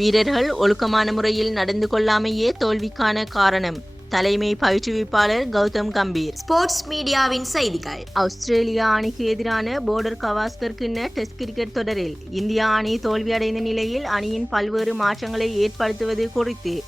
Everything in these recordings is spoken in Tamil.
வீரர்கள் ஒழுக்கமான முறையில் நடந்து கொள்ளாமையே தோல்விக்கான காரணம். தலைமை பயிற்றுவிப்பாளர் கௌதம் கம்பீர். ஸ்போர்ட்ஸ் மீடியாவின் செய்திகள். ஆஸ்திரேலியா அணிக்கு எதிரான போர்டர் கவாஸ்கர் கிண்ண டெஸ்ட் கிரிக்கெட் தொடரில் இந்தியா அணி தோல்வியடைந்த நிலையில் அணியின் பல்வேறு மாற்றங்களை ஏற்படுத்துவது குறித்து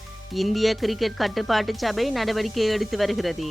இந்திய கிரிக்கெட் கட்டுப்பாட்டு சபை நடவடிக்கை எடுத்து வருகிறது.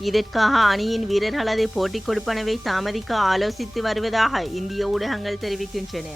இதற்காக அணியின் வீரர்களது போட்டிக் கொடுப்பனவை தாமதிக்க ஆலோசித்து வருவதாக இந்திய ஊடகங்கள் தெரிவிக்கின்றன.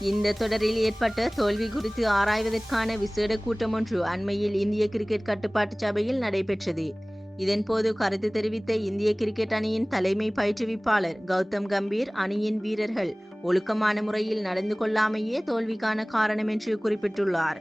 இந்த தொடரில் ஏற்பட்ட தோல்வி குறித்து ஆராய்வதற்கான விசேட கூட்டம் ஒன்று அண்மையில் இந்திய கிரிக்கெட் கட்டுப்பாட்டு சபையில் நடைபெற்றது. இதன்போது கருத்து தெரிவித்த இந்திய கிரிக்கெட் அணியின் தலைமை பயிற்றுவிப்பாளர் கௌதம் கம்பீர் அணியின் வீரர்கள் ஒழுக்கமான முறையில் நடந்து கொள்ளாமையே தோல்விக்கான காரணம் என்று குறிப்பிட்டுள்ளார்.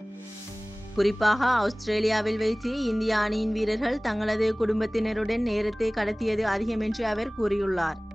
குறிப்பாக ஆஸ்திரேலியாவில் வைத்து இந்திய அணியின் வீரர்கள் தங்களது குடும்பத்தினருடன் நேரத்தை கடத்தியது அதிகம் என்று அவர் கூறியுள்ளார்.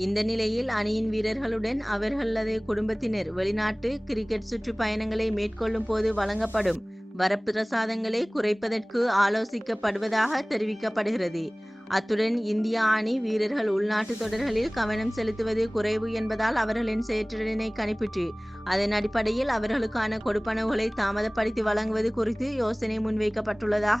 இந்த நிலையில் அணியின் வீரர்களுடன் அவர்களது குடும்பத்தினர் வெளிநாட்டு கிரிக்கெட் சுற்றுப்பயணங்களை மேற்கொள்ளும் போது வழங்கப்படும் வரப்பிரசாதங்களை குறைப்பதற்கு ஆலோசிக்கப்படுவதாக தெரிவிக்கப்படுகிறது. அத்துடன் இந்திய அணி வீரர்கள் உள்நாட்டு தொடர்களில் கவனம் செலுத்துவது குறைவு என்பதால் அவர்களின் செயற்றிறனை கணிப்பிட்டு அதன் அடிப்படையில் அவர்களுக்கான கொடுப்பனவுகளை தாமதப்படுத்தி வழங்குவது குறித்து யோசனை முன்வைக்கப்பட்டுள்ளதாக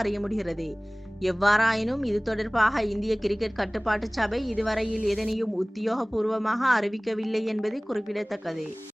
அறிய முடிகிறது. எவ்வாறாயினும் இது தொடர்பாக இந்திய கிரிக்கெட் கட்டுப்பாட்டு சபை இதுவரையில் எதனையும் உத்தியோகபூர்வமாக அறிவிக்கவில்லை என்பது குறிப்பிடத்தக்கது.